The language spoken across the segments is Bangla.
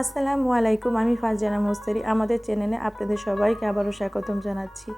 আসসালামু আলাইকুম, আমি ফারজানা মোস্তারি। আমাদের চ্যানেলে আপনাদের সবাইকে আবারও স্বাগতম জানাচ্ছি।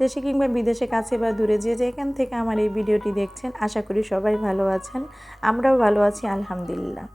দেশে কিংবা বিদেশে, কাছে বা দূরে যে যেখান থেকে আমার এই ভিডিওটি দেখছেন, আশা করি সবাই ভালো আছেন। আমরাও ভালো আছি, আলহামদুলিল্লাহ।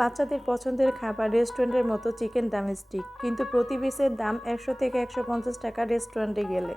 বাচ্চাদের পছন্দের খাবার রেস্টুরেন্টের মতো চিকেন ডামেস্টিক কিন্তু প্রতি পিসের দাম একশো থেকে একশো পঞ্চাশ টাকা রেস্টুরেন্টে গেলে।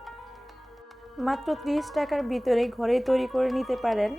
মাত্র ত্রিশ টাকার ভিতরে ঘরেই তৈরি করে নিতে পারেন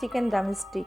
চিকেন ডামেস্টিক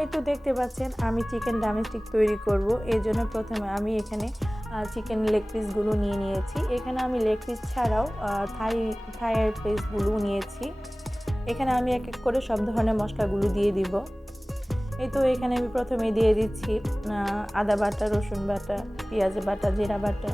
এই তো দেখতে পাচ্ছেন, আমি চিকেন ডামেস্টিক তৈরি করব। এই জন্য প্রথমে আমি এখানে চিকেন লেগ পিসগুলো নিয়ে নিয়েছি। এখানে আমি লেগ পিস ছাড়াও থাই থাইয়ের পিসগুলো নিয়েছি। এখানে আমি এক এক করে সব ধরনের মশলাগুলো দিয়ে দিব। এই তো এখানে আমি প্রথমে দিয়ে দিচ্ছি আদা বাটা, রসুন বাটা, পেঁয়াজ বাটা, জিরা বাটা।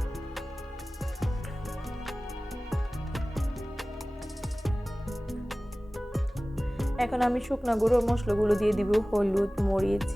এখন আমি শুকনো গুঁড়ো মশলাগুলো দিয়ে দিব, হলুদ, মরিচ,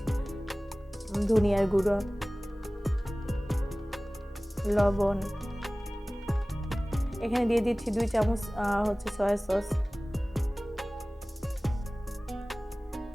ধনিয়ার গুঁড়ো, লবণ। এখানে দিয়ে দিচ্ছি দুই চামচ হচ্ছে সয়া সস।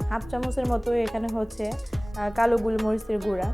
হাফ চামচের মতো এখানে হচ্ছে কালো গোলমরিচের গুঁড়া।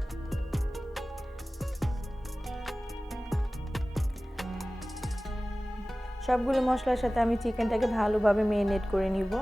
সবগুলো মশলার সাথে আমি চিকেনটাকে ভালোভাবে মেরিনেট করে নিব।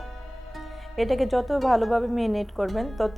এটাকে যত ভালোভাবে মেরিনেট করবেন, তত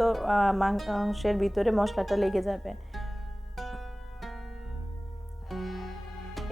মাংসের ভিতরে মশলাটা লেগে যাবে।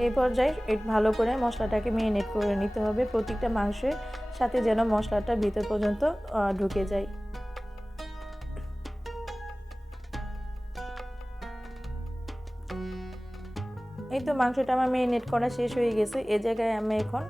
এই পর্যায়ে ভালো করে মশলাটাকে মেরিনেট করে নিতে হবে। প্রত্যেকটা মাংসের সাথে যেন মশলাটা ভিতর পর্যন্ত ঢুকে যায়। এই তো মাংসটা আমার মেরিনেট করা শেষ হয়ে গেছে। এ জায়গায় আমি এখন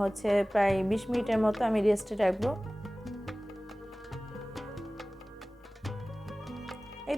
হচ্ছে প্রায় বিশ মিনিটের মতো আমি রেস্টে রাখব।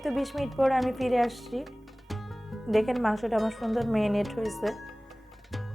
তো বিশ মিনিট পর আমি ফিরে আসছি। দেখেন মাংসটা আমার সুন্দর মেরিনেট হয়েছে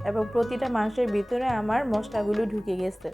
এবং প্রতিটা মাংসের ভিতরে আমার মশলাগুলো ঢুকে গেছে।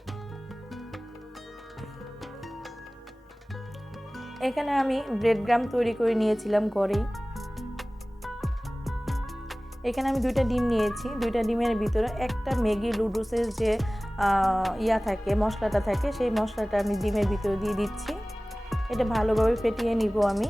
এখানে আমি ব্রেড গ্রাম তৈরি করে নিয়েছিলাম ঘরেই। এখানে আমি দুইটা ডিম নিয়েছি। দুইটা ডিমের ভিতরে একটা ম্যাগি লুডুসের যে ইয়া থাকে, মশলাটা থাকে, সেই মশলাটা আমি ডিমের ভিতরে দিয়ে দিচ্ছি। এটা ভালোভাবে ফেটিয়ে নিব আমি।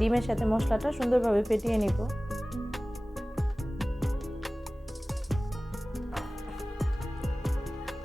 ডিমের সাথে মশলাটা সুন্দরভাবে ফেটিয়ে নিব।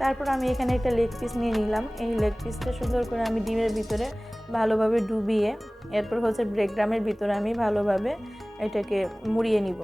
তারপর আমি এখানে একটা লেগ পিস নিয়ে নিলাম। এই লেগ পিসটা সুন্দর করে আমি ডিমের ভিতরে ভালোভাবে ডুবিয়ে, এরপর হচ্ছে ব্রেকগ্রামের ভিতরে আমি ভালোভাবে এটাকে মুড়িয়ে নিব।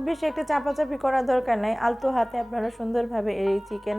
খুব বেশি একটা চাপাচাপি করার দরকার নাই। আলতো হাতে আপনারা সুন্দরভাবে এই চিকেন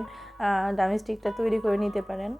ডামেস্টিকটা তৈরি করে নিতে পারেন।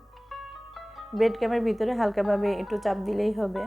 ব্রেড ক্যামের ভিতরে হালকাভাবে একটু চাপ দিলেই হবে।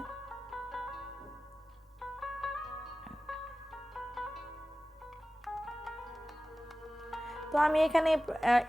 তো আমি এখানে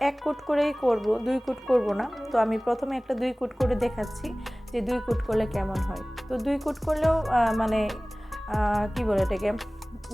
এক কুট করেই করব, দুই কুট করব না। তো আমি প্রথমে একটা দুই কুট করে দেখাচ্ছি যে দুই কুট করলে কেমন হয়। তো দুই কুট করলেও মানে কি বলে এটাকে?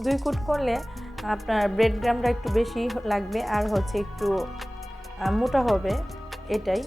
দুই কুট করলে আপনার ব্রেড গ্রামটা একটু বেশি লাগবে আর হচ্ছে একটু মোটা হবে এটাই।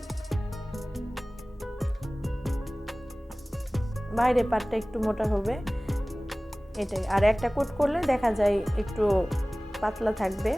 বাইরে পাটটা একটু মোটা হবে এটাই। আর একটা কোট করলে দেখা যায় একটু পাতলা থাকবে।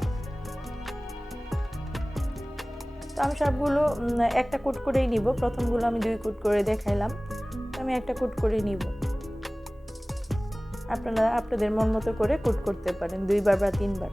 তো আমি সবগুলো একটা কুট করেই নিব। প্রথমগুলো আমি দুই কুট করে দেখাইলাম। আমি একটা কুট করেই নিব। আপনারা আপনাদের মন মতো করে কুট করতে পারেন, দুইবার বা তিনবার।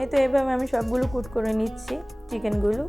এই তো এভাবে আমি সবগুলো কুট করে নিচ্ছি চিকেনগুলো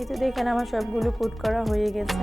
এই তো দেখেন আমার সবগুলো কুট করা হয়ে গেছে।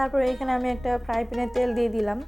তারপর এখানে আমি একটা ফ্রাই প্যানে তেল দিয়ে দিলাম।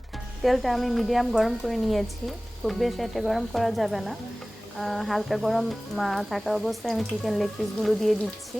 তেলটা আমি মিডিয়াম গরম করে নিয়েছি। খুব বেশি একটা গরম করা যাবে না। হালকা গরম থাকা অবস্থায় আমি চিকেন লেগ পিসগুলো দিয়ে দিচ্ছি।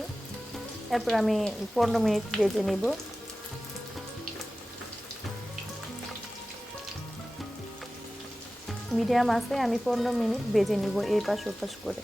এরপর আমি পনেরো মিনিট বেজে নেব। মিডিয়াম আছে, আমি পনেরো মিনিট বেজে নিব এই পাশ ওপাশ করে।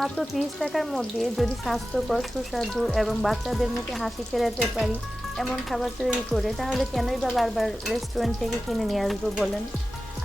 মাত্র তিরিশ টাকার মধ্যে যদি স্বাস্থ্যকর, সুস্বাদু এবং বাচ্চাদের মুখে হাসি ফেরাতে পারি এমন খাবার তৈরি করে, তাহলে কেনই বা বারবার রেস্টুরেন্ট থেকে কিনে নিয়ে আসব বলেন?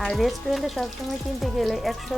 আর রেস্টুরেন্টে সবসময় কিনতে গেলে একশো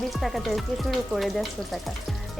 বিশ টাকা থেকে শুরু করে দেড়শো টাকা।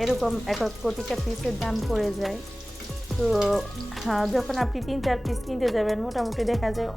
এরকম এক প্রতিটা পিসের দাম পড়ে যায়। তো হ্যাঁ যখন আপনি তিন চার পিস কিনতে যাবেন, মোটামুটি দেখা যায়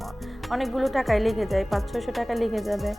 অনেকগুলো টাকায় লেগে যায়, পাঁচ ছশো টাকা লেগে যাবে।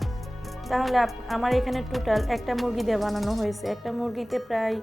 তাহলে আমার এখানে টোটাল একটা মুরগি দিয়ে বানানো হয়েছে। একটা মুরগিতে প্রায়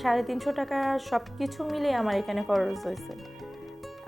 সাড়ে তিনশো টাকা সব কিছু মিলে আমার এখানে খরচ হয়েছে।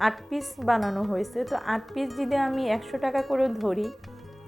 আট পিস বানানো হয়েছে। তো আট পিস যদি আমি একশো টাকা করে ধরি,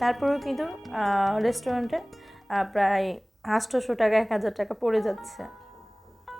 তারপরেও কিন্তু রেস্টুরেন্টে প্রায় আটশোশো টাকা, এক হাজার টাকা পড়ে যাচ্ছে।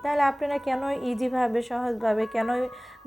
তাহলে আপনারা কেন ইজিভাবে সহজভাবে, কেন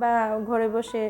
বা ঘরে বসে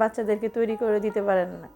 বাচ্চাদেরকে তৈরি করে দিতে পারেন না?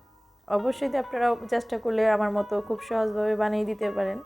অবশ্যই তো আপনারাও চেষ্টা করলে আমার মতো খুব সহজভাবে বানিয়ে দিতে পারেন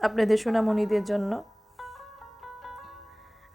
আপনাদের সোনামণিদের জন্য।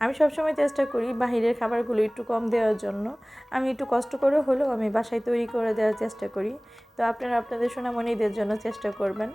আমি সবসময় চেষ্টা করি বাহিরের খাবারগুলো একটু কম দেওয়ার জন্য। আমি একটু কষ্ট করে হলেও আমি বাসায় তৈরি করে দেওয়ার চেষ্টা করি। তো আপনারা আপনাদের সোনামণিদের জন্য চেষ্টা করবেন।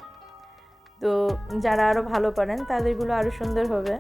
তো যারা আরও ভালো পারেন, তাদেরগুলো আরও সুন্দর হবে।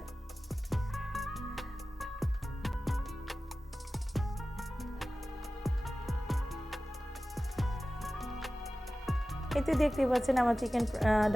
দেখতে পাচ্ছেন আমার চিকেন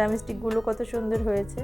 ডামিস্টিকগুলো কত সুন্দর হয়েছে।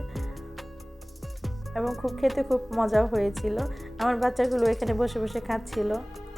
এবং খুব খেতে খুব মজাও হয়েছিল। আমার বাচ্চাগুলো এখানে বসে বসে খাচ্ছিল।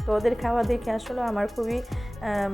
তো ওদের খাওয়া দেখে আসলে আমার খুবই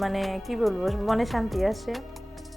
মানে কি বলব, মনে শান্তি আসে।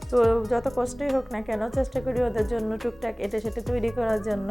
তো যত কষ্টই হোক না কেন, চেষ্টা করি ওদের জন্য টুকটাক এটা সেটা তৈরি করার জন্য।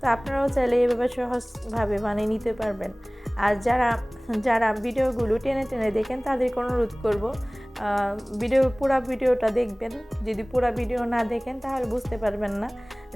তো আপনারাও চাইলে এভাবে সহজভাবে বানিয়ে নিতে পারবেন। আর যারা যারা ভিডিওগুলো টেনে টেনে দেখেন, তাদের অনুরোধ করব ভিডিও পুরা ভিডিওটা দেখবেন। যদি পুরা ভিডিও না দেখেন, তাহলে বুঝতে পারবেন না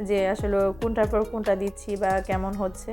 যে আসলে কোনটার পর কোনটা দিচ্ছি বা কেমন হচ্ছে।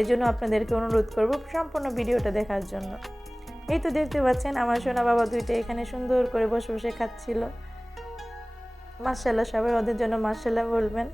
এই জন্য আপনাদেরকে অনুরোধ করব সম্পূর্ণ ভিডিওটা দেখার জন্য। এই তো দেখতে পাচ্ছেন, আমার সোনা বাবা দুইটা এখানে সুন্দর করে বসে বসে খাচ্ছিল। মার্শাল্লাহ সবাই ওদের জন্য মার্শাল্লাহ বলবেন।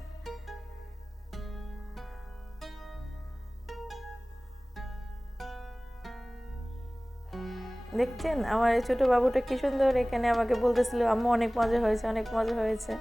দেখছেন? আমার এই ছোটো বাবুটা কি সুন্দর, এখানে আমাকে বলতেছিল, আম্মু, অনেক মজা হয়েছে, অনেক মজা হয়েছে।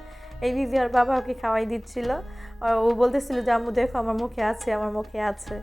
এই দিদি আর বাবা ওকে খাওয়াই দিচ্ছিল? আর ও বলতেছিল যে, আম্মু, দেখো, আমার মুখে আছে, আমার মুখে আছে।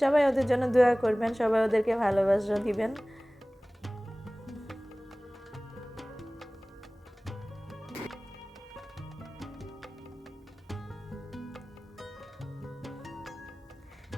সবাই ওদের জন্য দোয়া করবেন, সবাই ওদেরকে ভালোবাসা দিবেন।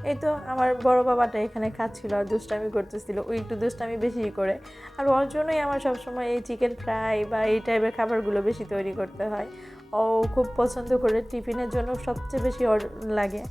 এই তো আমার বড় বাবাটা এখানে খাচ্ছিল আর দুষ্টামি করতেছিল ওই একটু দুষ্টামি বেশি করে। আর ওর জন্যই আমার সবসময় এই চিকেন ফ্রাই বা এই টাইপের খাবারগুলো বেশি তৈরি করতে হয়। ও খুব পছন্দ করে টিফিনের জন্য সবচেয়ে বেশি ওর লাগে।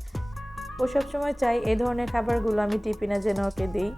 ও সবসময় চাই এই ধরনের খাবারগুলো আমি টিফিনে যেন ওকে দিই।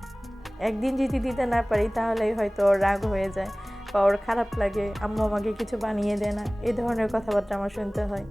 একদিন যদি দিতে না পারি তাহলেই হয়তো ওর রাগ হয়ে যায় বা ওর খারাপ লাগে, আম্মু আমাকে কিছু বানিয়ে দেয় না। এই ধরনের কথাবার্তা আমার শুনতে হয়।